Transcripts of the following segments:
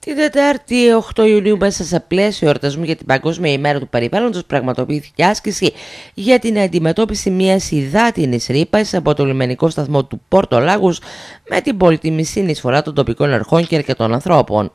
Την Τετάρτη 8 Ιουνίου μέσα σε πλαίσιο εορτασμού για την Παγκόσμια ημέρα του περιβάλλοντος πραγματοποιήθηκε άσκηση για την αντιμετώπιση μιας υδάτινης ρήπας από το λιμενικό σταθμό του Πόρτο Λάγους με την πολύτιμη συνεισφορά των τοπικών αρχών και αρκετών ανθρώπων.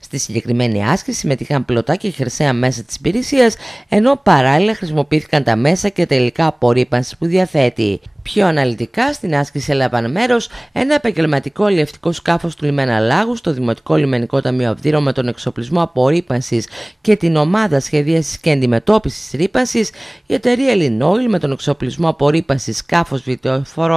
Στη συγκεκριμένη άσκηση συμμετείχαν πλωτά και χερσαία μέσα της υπηρεσίας, ενώ παράλληλα χρησιμοποιήθηκαν τα μέσα και τα υλικά απορρίπανση που διαθέτει. Πιο αναλυτικά στην άσκηση έλαβαν μέρος ένα επαγγελματικό αλλιευτικό σκάφος του λιμένα Λάγου, το Δημοτικό Λιμενικό Ταμείο Αυδείρων με τον εξοπλισμό απορρίπανσης και την ομάδα σχεδίασης και αντιμετώπισης ρήπανσης, η εταιρεία Ελληνόιλ με τον εξοπλισμό απορρίπανσης σκάφος βιτεοφόρο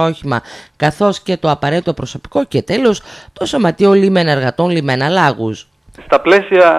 όχημα καθώς και το απαραίτητο προσωπικό και τέλος το Σωματείο Λίμενα Εργατών Λιμένα Λάγους. Στα πλαίσια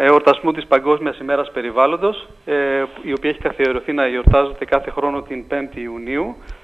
εορτασμού της Παγκόσμιας ημέρας περιβάλλοντος, ε, η οποία έχει καθιερωθεί να εορτάζεται κάθε χρόνο την 5η Ιουνίου, ε,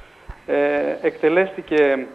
εκτελέστηκε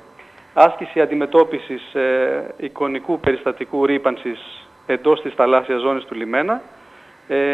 άσκηση αντιμετώπισης ε, εικονικού περιστατικού ρήπανσης εντός της θαλάσσιας ζώνης του λιμένα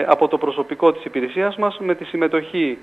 από το προσωπικό της υπηρεσίας μας με τη συμμετοχή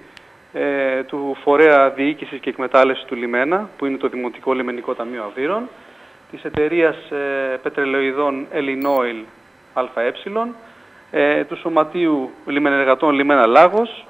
του Φορέα Διοίκησης και Εκμετάλλευσης του Λιμένα, που είναι το Δημοτικό Λιμενικό Ταμείο Αβύρων, της εταιρείας πετρελαιοειδών Ελληνόιλ ΑΕ, ε, του Σωματείου Λιμενεργατών Λιμένα Λάγος,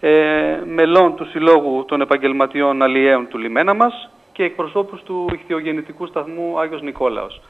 ε, μελών του Συλλόγου των Επαγγελματιών Αλλιέων του Λιμένα μας και εκπροσώπους του Ιχθυογεννητικού Σταθμού Άγιος Νικόλαος.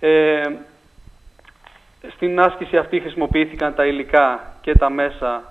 Ε, στην άσκηση αυτή χρησιμοποιήθηκαν τα υλικά και τα μέσα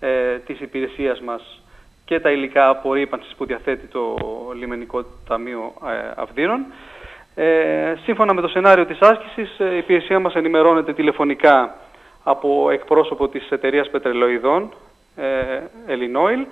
ε, της υπηρεσίας μας και τα υλικά απορρίπανσης που διαθέτει το Λιμενικό Ταμείο ε, Αυδείρων. Ε, σύμφωνα με το σενάριο της άσκησης, ε, η υπηρεσία μας ενημερώνεται τηλεφωνικά από εκπρόσωπο της εταιρείας πετρελοειδών, ε, Ελληνόιλ,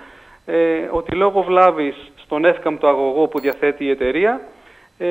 ε, ότι λόγω βλάβης στον εύκαμπτο αγωγό που διαθέτει η εταιρεία, ε,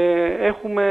έχουμε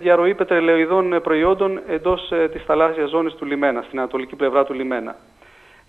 διαρροή πετρελαιοειδών προϊόντων εντός ε, της θαλάσσιας ζώνης του λιμένα, στην ανατολική πλευρά του λιμένα.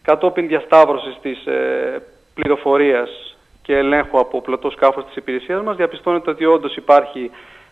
Κατόπιν διασταύρωσης της ε, πληροφορίας και ελέγχου από πλωτό σκάφος της υπηρεσίας μας, διαπιστώνεται ότι όντως υπάρχει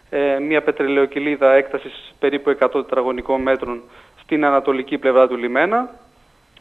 ε, μια πετρελαιοκυλίδα έκτασης περίπου 100 τετραγωνικών μέτρων στην ανατολική πλευρά του λιμένα,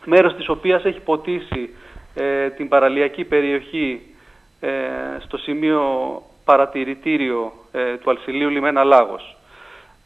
μέρος της οποίας έχει ποτίσει ε, την παραλιακή περιοχή ε, στο σημείο παρατηρητήριο του Αλσιλίου Λιμένα Λάγος.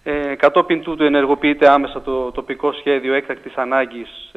Ε, κατόπιν τούτου ενεργοποιείται άμεσα το τοπικό σχέδιο έκτακτης ανάγκης,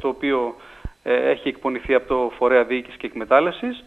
το οποίο έχει εκπονηθεί από το Φορέα Διοίκησης και Εκμετάλλευσης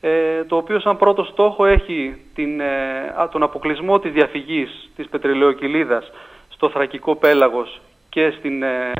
ε, το οποίο σαν πρώτο στόχο έχει την, ε, τον αποκλεισμό της διαφυγής της πετρελαιοκυλίδας στο θρακικό πέλαγος και στην, ε,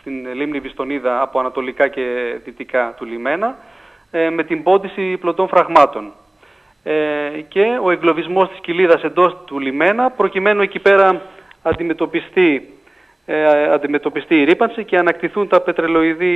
στην λίμνη Βιστονίδα από ανατολικά και δυτικά του λιμένα με την πόντιση πλωτών φραγμάτων και ο εγκλωβισμός της κοιλίδας εντός του λιμένα προκειμένου εκεί πέρα αντιμετωπιστεί, αντιμετωπιστεί η ρήπανση και ανακτηθούν τα πετρελοειδή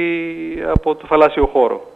από το θαλάσσιο χώρο.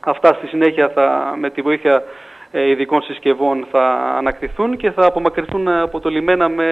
Αυτά στη συνέχεια θα, με τη βοήθεια ε, ειδικών συσκευών θα ανακτηθούν και θα απομακρυνθούν από το λιμένα με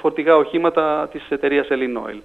φορτηγά οχήματα της εταιρείας Ελληνόιλ.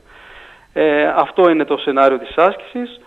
Ε, αυτό είναι το σενάριο της άσκησης.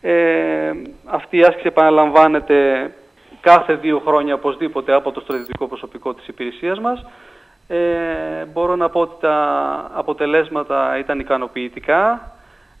Ε, αυτή η άσκηση επαναλαμβάνεται κάθε δύο χρόνια οπωσδήποτε από το στρατιωτικό προσωπικό της υπηρεσίας μας. Ε, μπορώ να πω ότι τα αποτελέσματα ήταν ικανοποιητικά.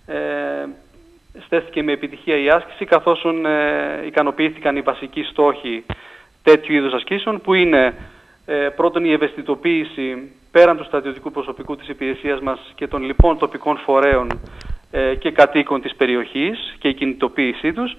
Ε, στέθηκε με επιτυχία η άσκηση καθώς ε, ικανοποιήθηκαν οι βασικοί στόχοι τέτοιου είδους ασκήσεων που είναι ε, πρώτον η ευαισθητοποίηση πέραν του στρατιωτικού προσωπικού της υπηρεσίας μας και των λοιπόν τοπικών φορέων ε, και κατοίκων της περιοχής και η κινητοποίησή τους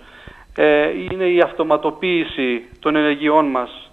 ε, είναι η αυτοματοποίηση των ενεργειών μας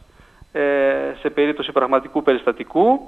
σε περίπτωση πραγματικού περιστατικού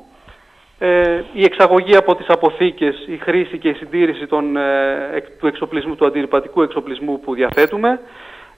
ε, η εξαγωγή από τις αποθήκες, η χρήση και η συντήρηση των, ε, του εξοπλισμού, του αντιρρυπατικού εξοπλισμού που διαθέτουμε.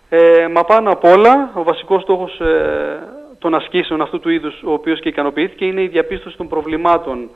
Ε, μα πάνω απ' όλα, ο βασικός στόχος ε, των ασκήσεων αυτού του είδους, ο οποίος και ικανοποιήθηκε, είναι η διαπίστωση των προβλημάτων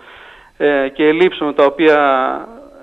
ε, και ελλείψεων τα οποία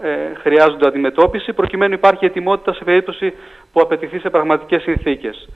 ε, χρειάζονται αντιμετώπιση, προκειμένου υπάρχει ετοιμότητα σε περίπτωση που απαιτηθεί σε πραγματικές συνθήκες.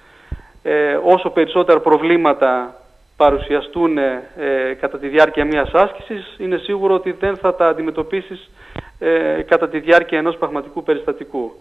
Ε, όσο περισσότερα προβλήματα παρουσιαστούν ε, κατά τη διάρκεια μιας άσκησης, είναι σίγουρο ότι δεν θα τα αντιμετωπίσεις ε, κατά τη διάρκεια ενός πραγματικού περιστατικού.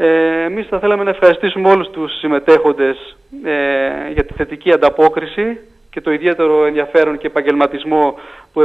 Ε, εμείς θα θέλαμε να ευχαριστήσουμε όλους τους συμμετέχοντες ε, για τη θετική ανταπόκριση και το ιδιαίτερο ενδιαφέρον και επαγγελματισμό που,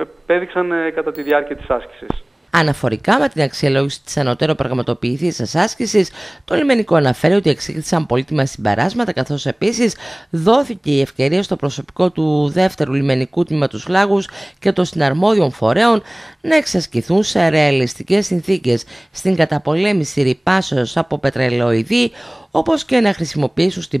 επέδειξαν ε, κατά τη διάρκεια της άσκησης. Αναφορικά με την αξιολόγηση της ανωτέρω πραγματοποιηθής της άσκησης, το λιμενικό αναφέρει ότι εξήγησαν πολύτιμα συμπεράσματα, καθώς επίσης δόθηκε η ευκαιρία στο προσωπικό του δεύτερου λιμενικού τμήματος Λάγους και των συναρμόδιων φορέων να εξασκηθούν σε ρεαλιστικές συνθήκες στην καταπολέμηση ρηπάσεως από πετρελαιοειδή, όπως και να χρησιμοποιήσουν στην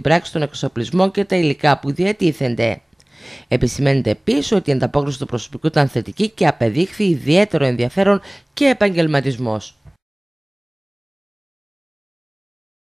πράξη τον εξοπλισμό και τα υλικά που διατίθενται. Επισημαίνεται επίσης ότι η ανταπόκριση του προσωπικού ήταν θετική και απεδείχθη ιδιαίτερο ενδιαφέρον και επαγγελματισμός.